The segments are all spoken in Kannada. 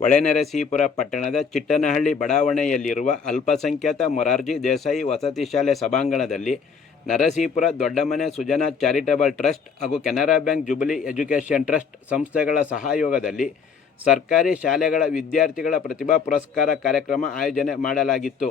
ಹೊಳೆನರಸೀಪುರ ಪಟ್ಟಣದ ಚಿಟ್ಟನಹಳ್ಳಿ ಬಡಾವಣೆಯಲ್ಲಿರುವ ಅಲ್ಪಸಂಖ್ಯಾತ ಮೊರಾರ್ಜಿ ದೇಸಾಯಿ ವಸತಿ ಶಾಲೆ ಸಭಾಂಗಣದಲ್ಲಿ ನರಸೀಪುರ ದೊಡ್ಡಮನೆ ಸುಜನಾ ಚಾರಿಟಬಲ್ ಟ್ರಸ್ಟ್ ಹಾಗೂ Canara bank jubilee education trust ಸಂಸ್ಥೆಗಳ ಸಹಯೋಗದಲ್ಲಿ ಸರ್ಕಾರಿ ಶಾಲೆಗಳ ವಿದ್ಯಾರ್ಥಿಗಳ ಪ್ರತಿಭಾ ಪುರಸ್ಕಾರ ಕಾರ್ಯಕ್ರಮ ಆಯೋಜನೆ ಮಾಡಲಾಗಿತ್ತು.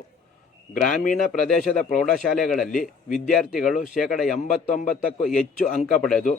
ಗ್ರಾಮೀಣ ಪ್ರದೇಶದ ಪ್ರೌಢಶಾಲೆಗಳಲ್ಲಿ ವಿದ್ಯಾರ್ಥಿಗಳು ಶೇಕಡ ಎಂಬತ್ತೊಂಬತ್ತಕ್ಕೂ ಹೆಚ್ಚು ಅಂಕ ಪಡೆದು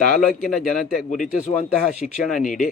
ತಾಲೂಕಿನ ಜನತೆ ಗುರುತಿಸುವಂತಹ ಶಿಕ್ಷಣ ನೀಡಿ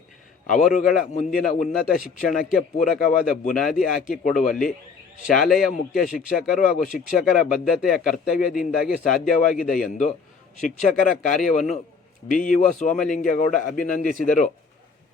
ಅವರುಗಳ ಮುಂದಿನ ಉನ್ನತ ಶಿಕ್ಷಣಕ್ಕೆ ಪೂರಕವಾದ ಬುನಾದಿ ಹಾಕಿಕೊಡುವಲ್ಲಿ ಶಾಲೆಯ ಮುಖ್ಯ ಶಿಕ್ಷಕರು ಹಾಗೂ ಶಿಕ್ಷಕರ ಬದ್ಧತೆಯ ಕರ್ತವ್ಯದಿಂದಾಗಿ ಸಾಧ್ಯವಾಗಿದೆ ಎಂದು ಶಿಕ್ಷಕರ ಕಾರ್ಯವನ್ನು ಬಿಇಒ ಸೋಮಲಿಂಗೇಗೌಡ ಅಭಿನಂದಿಸಿದರು.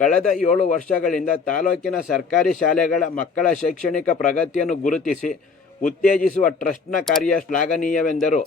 ಕಳೆದ ಏಳು ವರ್ಷಗಳಿಂದ ತಾಲೂಕಿನ ಸರ್ಕಾರಿ ಶಾಲೆಗಳ ಮಕ್ಕಳ ಶೈಕ್ಷಣಿಕ ಪ್ರಗತಿಯನ್ನು ಗುರುತಿಸಿ ಉತ್ತೇಜಿಸುವ ಟ್ರಸ್ಟ್ನ ಕಾರ್ಯ ಶ್ಲಾಘನೀಯವೆಂದರು.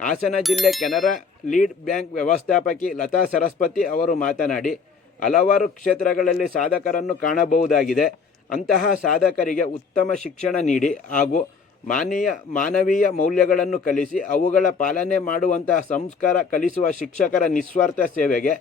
ಹಾಸನ ಜಿಲ್ಲೆ ಕೆನರಾ ಲೀಡ್ ಬ್ಯಾಂಕ್ ವ್ಯವಸ್ಥಾಪಕಿ ಲತಾ ಸರಸ್ವತಿ ಅವರು ಮಾತನಾಡಿ ಹಲವಾರು ಕ್ಷೇತ್ರಗಳಲ್ಲಿ ಸಾಧಕರನ್ನು ಕಾಣಬಹುದಾಗಿದೆ. ಅಂತಹ ಸಾಧಕರಿಗೆ ಉತ್ತಮ ಶಿಕ್ಷಣ ನೀಡಿ ಹಾಗೂ ಮಾನೀಯ ಮಾನವೀಯ ಮೌಲ್ಯಗಳನ್ನು ಕಲಿಸಿ ಅವುಗಳ ಪಾಲನೆ ಮಾಡುವಂತಹ ಸಂಸ್ಕಾರ ಕಲಿಸುವ ಶಿಕ್ಷಕರ ನಿಸ್ವಾರ್ಥ ಸೇವೆಗೆ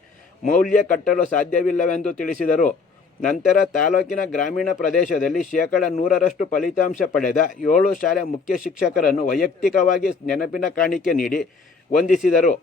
ಮೌಲ್ಯ ಕಟ್ಟಲು ಸಾಧ್ಯವಿಲ್ಲವೆಂದು ತಿಳಿಸಿದರು. ನಂತರ ತಾಲೂಕಿನ ಗ್ರಾಮೀಣ ಪ್ರದೇಶದಲ್ಲಿ ಶೇಕಡ ನೂರರಷ್ಟು ಫಲಿತಾಂಶ ಪಡೆದ ಏಳು ಶಾಲೆ ಮುಖ್ಯ ಶಿಕ್ಷಕರನ್ನು ವೈಯಕ್ತಿಕವಾಗಿ ನೆನಪಿನ ಕಾಣಿಕೆ ನೀಡಿ ವಂದಿಸಿದರು.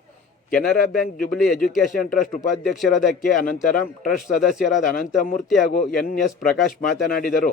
Canara bank jubilee education trust ಉಪಾಧ್ಯಕ್ಷರಾದ ಕೆ ಅನಂತರಾಮ್, ಟ್ರಸ್ಟ್ ಸದಸ್ಯರಾದ ಅನಂತಮೂರ್ತಿ ಹಾಗೂ ಎನ್ ಎಸ್ ಪ್ರಕಾಶ್ ಮಾತನಾಡಿದರು.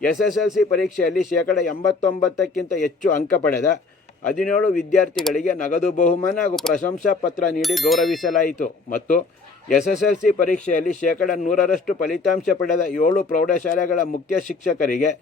ಎಸ್ ಎಸ್ ಎಲ್ ಸಿ ಪರೀಕ್ಷೆಯಲ್ಲಿ ಶೇಕಡ ಎಂಬತ್ತೊಂಬತ್ತಕ್ಕಿಂತ ಹೆಚ್ಚು ಅಂಕ ಪಡೆದ ಹದಿನೇಳು ವಿದ್ಯಾರ್ಥಿಗಳಿಗೆ ನಗದು ಬಹುಮಾನ ಹಾಗೂ ಪ್ರಶಂಸಾ ಪತ್ರ ನೀಡಿ ಗೌರವಿಸಲಾಯಿತು ಮತ್ತು ಎಸ್ ಎಸ್ ಎಲ್ ಸಿ ಪರೀಕ್ಷೆಯಲ್ಲಿ ಶೇಕಡ ನೂರರಷ್ಟು ಫಲಿತಾಂಶ ಪಡೆದ ಏಳು ಪ್ರೌಢಶಾಲೆಗಳ ಮುಖ್ಯ ಶಿಕ್ಷಕರಿಗೆ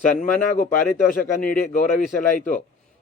ಸನ್ಮಾನ ಹಾಗೂ ಪಾರಿತೋಷಕ ನೀಡಿ ಗೌರವಿಸಲಾಯಿತು.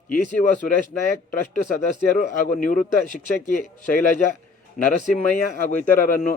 E C O Suresh Nayak, trust ಸದಸ್ಯರು ಹಾಗೂ ನಿವೃತ್ತ ಶಿಕ್ಷಕಿ ಶೈಲಜಾ ನರಸಿಂಹಯ್ಯ ಹಾಗೂ ಇತರರನ್ನು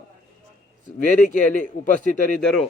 ವೇದಿಕೆಯಲ್ಲಿ ಉಪಸ್ಥಿತರಿದ್ದರು.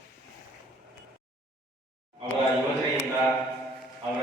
ಅವರ ಯೋಜನೆಯಿಂದ ಅವರ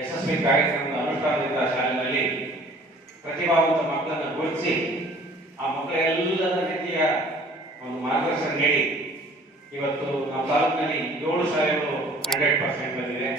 ಯಶಸ್ವಿ ಕಾರ್ಯಕ್ರಮದ ಅನುಷ್ಠಾನದಿಂದ ಶಾಲೆಯಲ್ಲಿ ಪ್ರತಿಭಾವಂತ ಮಕ್ಕಳನ್ನು ಗುರುತಿಸಿ ಆ ಮಕ್ಕಳೆಲ್ಲದ ರೀತಿಯ ಒಂದು ಮಾರ್ಗದರ್ಶನ ನೀಡಿ ಇವತ್ತು ನಮ್ಮ ತಾಲೂಕಿನಲ್ಲಿ ಏಳು ಶಾಲೆಗಳು ಹಂಡ್ರೆಡ್ ಪರ್ಸೆಂಟ್ ಬಂದಿದೆ.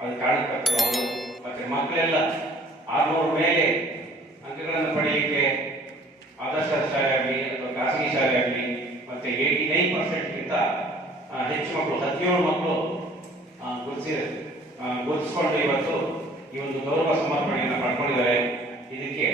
ಅದು ಕಾರಣಕರ್ತರು ಅವರು ಮತ್ತೆ ಮಕ್ಕಳೆಲ್ಲ ಆರ್ನೂರು ಮೇಲೆ ಅಂಕಗಳನ್ನು ಪಡೆಯಲಿಕ್ಕೆ ಆದರ್ಶ ಶಾಲೆ ಆಗಲಿ ಅಥವಾ ಖಾಸಗಿ ಶಾಲೆ ಆಗಲಿ, ಮತ್ತೆ ಏಯ್ಟಿ ನೈನ್ ಪರ್ಸೆಂಟ್ಗಿಂತ ಹೆಚ್ಚು ಮಕ್ಕಳು, ಹದಿನೇಳು ಮಕ್ಕಳು ಗುರುತಿಸಿ ಗುರುತಿಸಿಕೊಂಡು ಇವತ್ತು ಈ ಒಂದು ಗೌರವ ಸಮರ್ಪಣೆಯನ್ನು ಪಡ್ಕೊಂಡಿದ್ದಾರೆ. ಇದಕ್ಕೆ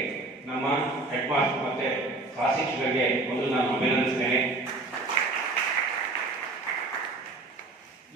ನಮ್ಮ ಹೆಡ್ ಮಾಸ್ಟರ್ ಮತ್ತೆ ಶಿಕ್ಷಕರಿಗೆ ಮೊದಲು ನಾನು ಅಭಿನಂದಿಸ್ತೇನೆ.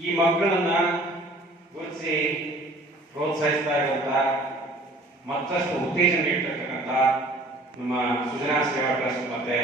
ಈ ಮಕ್ಕಳನ್ನ ಗುರುತಿಸಿ ಪ್ರೋತ್ಸಾಹಿಸ್ತಾ ಇರುವಂತಹ ಮತ್ತಷ್ಟು ಉತ್ತೇಜನ ನೀಡ್ತಕ್ಕಂಥ ನಮ್ಮ ಸುಜನಾ ಸೇವಾ ಟ್ರಸ್ಟ್ ಮತ್ತೆ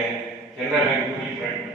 ಕೆನರಾ ಬ್ಯಾಂಕ್ ಜೂಬಿಲಿ ಫ್ರೆಂಡ್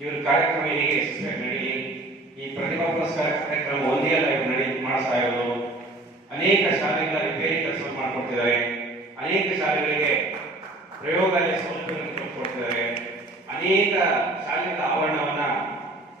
ಇವರ ಕಾರ್ಯಕ್ರಮ ಹೇಗೆ ಯಶಸ್ವಿಯಾಗಿ ನಡೀಲಿ? ಈ ಪ್ರತಿಭಾ ಪುರಸ್ಕಾರ ಕಾರ್ಯಕ್ರಮ ಒಂದೇ ಅಲ್ಲ, ಇವರು ಮಾಡಿಸ್ತಾ ಇರೋದು. ಅನೇಕ ಶಾಲೆಗಳ ರಿಪೇರಿ ಕೆಲಸ ಮಾಡಿಕೊಡ್ತಿದ್ದಾರೆ. ಅನೇಕ ಶಾಲೆಗಳಿಗೆ ಪ್ರಯೋಗಾಲಯ ಸೌಲಭ್ಯಗಳನ್ನು ಕೊಡ್ತಿದ್ದಾರೆ ಅನೇಕ ಶಾಲೆಗಳ ಆವರಣವನ್ನ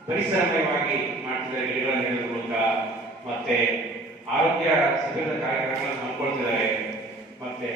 ಪರಿಸರಮಯವಾಗಿ ಮಾಡ್ತಿದ್ದಾರೆ ಗಿಡಗಳನ್ನು ಮೂಲಕ. ಮತ್ತೆ ಆರೋಗ್ಯ ಶಿಬಿರದ ಕಾರ್ಯಕ್ರಮಗಳನ್ನು ಹಮ್ಮಿಕೊಳ್ತಿದ್ದಾರೆ. ಮತ್ತೆ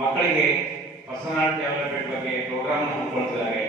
ಮಕ್ಕಳಿಗೆ ಪರ್ಸನಲ್ ಡೆವಲಪ್ಮೆಂಟ್ ಬಗ್ಗೆ ಪ್ರೋಗ್ರಾಮ್ ಹಮ್ಮಿಕೊಳ್ತಿದ್ದಾರೆ.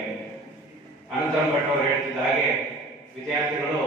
ಅನಂತರಂ ಭಟ್ ಅವರು ಹೇಳ್ತಿದ್ದ ಹಾಗೆ ವಿದ್ಯಾರ್ಥಿಗಳು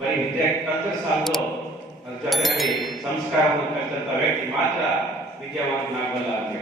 ಬರೀ ವಿದ್ಯೆ ಕಲಿತ ಸಾಲದು, ಅದ್ರ ಜೊತೆಯಲ್ಲಿ ಸಂಸ್ಕಾರವನ್ನು ಕಲಿತಂತ ವ್ಯಕ್ತಿ ಮಾತ್ರ ವಿದ್ಯಾವಂತನಾಗಲ್ಲ ಅಂತ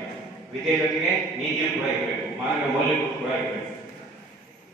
ವಿದ್ಯೆ ಜೊತೆಗೆ ನೀತಿಯು ಕೂಡ ಇರಬೇಕು ಮಾನವ ಮೌಲ್ಯಗಳು ಕೂಡ ಇರಬೇಕು.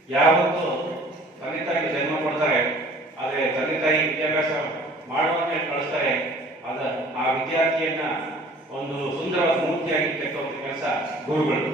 ಯಾವತ್ತು ತಂದೆ ತಾಯಿಗೆ ಜನ್ಮ ಕೊಡ್ತಾರೆ, ಆದರೆ ತಂದೆ ತಾಯಿ ವಿದ್ಯಾಭ್ಯಾಸ ಮಾಡುವಂತ ಹೇಳಿ ಕಳಿಸ್ತಾರೆ ಅದ ಆ ವಿದ್ಯಾರ್ಥಿಯನ್ನ ಒಂದು ಸುಂದರವಾದ ಮೂರ್ತಿಯಾಗಿ ತೆಗೆದುವಂತ ಕೆಲಸ ಗುರುಗಳು.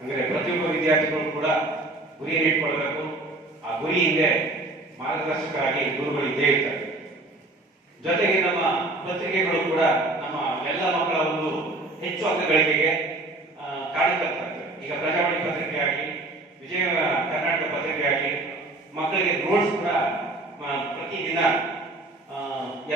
ಅಂದ್ರೆ ಪ್ರತಿಯೊಬ್ಬ ವಿದ್ಯಾರ್ಥಿಗಳು ಕೂಡ ಗುರಿಯನ್ನು ಇಟ್ಕೊಳ್ಬೇಕು. ಆ ಗುರಿ ಹಿಂದೆ ಮಾರ್ಗದರ್ಶಕರಾಗಿ ಗುರುಗಳು ಇದ್ದೇ ಇರ್ತಾರೆ. ಜೊತೆಗೆ ನಮ್ಮ ಪತ್ರಿಕೆಗಳು ಕೂಡ ನಮ್ಮ ಎಲ್ಲ ಮಕ್ಕಳ ಒಂದು ಹೆಚ್ಚು ಅಂಕ ಗಳಿಕೆಗೆ ಆ, ಕಾರಣಕರ್ತರಾಗ್ತವೆ ಈಗ ಪ್ರಜಾವಾಣಿ ಪತ್ರಿಕೆ ಆಗಲಿ ವಿಜಯ ಕರ್ನಾಟಕ ಪತ್ರಿಕೆ ಆಗಲಿ ಮಕ್ಕಳಿಗೆ ನೋಟ್ಸ್ ಕೂಡ ಪ್ರತಿದಿನ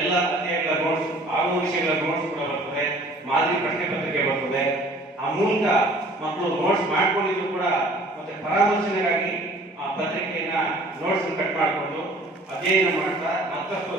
ಎಲ್ಲ ಅಧ್ಯಾಯಗಳ ನೋಟ್ಸ್ ಆರು ವಿಷಯಗಳ ನೋಟ್ಸ್ ಕೂಡ ಬರ್ತದೆ, ಮಾದರಿ ಪ್ರಶ್ನೆ ಪತ್ರಿಕೆ ಬರ್ತದೆ. ಆ ಮೂಲಕ ಮಕ್ಕಳು ನೋಟ್ಸ್ ಮಾಡ್ಕೊಂಡಿದ್ರು ಕೂಡ ಮತ್ತೆ ಪರಾಮರ್ಶನೆಗಾಗಿ ಆ ಪತ್ರಿಕೆಯನ್ನ ನೋಟ್ಸ್ ಕಟ್ ಮಾಡಿಕೊಂಡು ಅಧ್ಯಯನ ಮಾಡ್ತಾ ಮತ್ತಷ್ಟು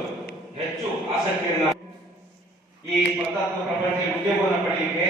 ಹೆಚ್ಚು ಆಸಕ್ತಿಯನ್ನ ಈ ಸ್ಪರ್ಧಾತ್ಮಕ ಪ್ರಪಂಚ ಉದ್ಯೋಗವನ್ನು ಪಡೆಯಲಿಕ್ಕೆ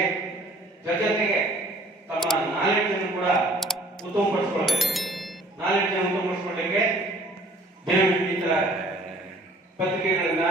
ಜೊತೆಗೆ ತಮ್ಮ ನಾಲೆಡ್ಜ್ ಅನ್ನು ಕೂಡ ಉತ್ತಮಪಡಿಸ್ಕೊಳ್ಬೇಕು. ನಾಲೆಡ್ಜ್ ಅನ್ನು ಉತ್ತಮಪಡಿಸ್ಕೊಳ್ಳಿಕ್ಕೆ ದಿನನಿತ್ಯ ಪತ್ರಿಕೆಗಳನ್ನ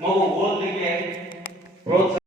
ಮಗು ಓದಲಿಕ್ಕೆ ಪ್ರೋತ್ಸಾಹ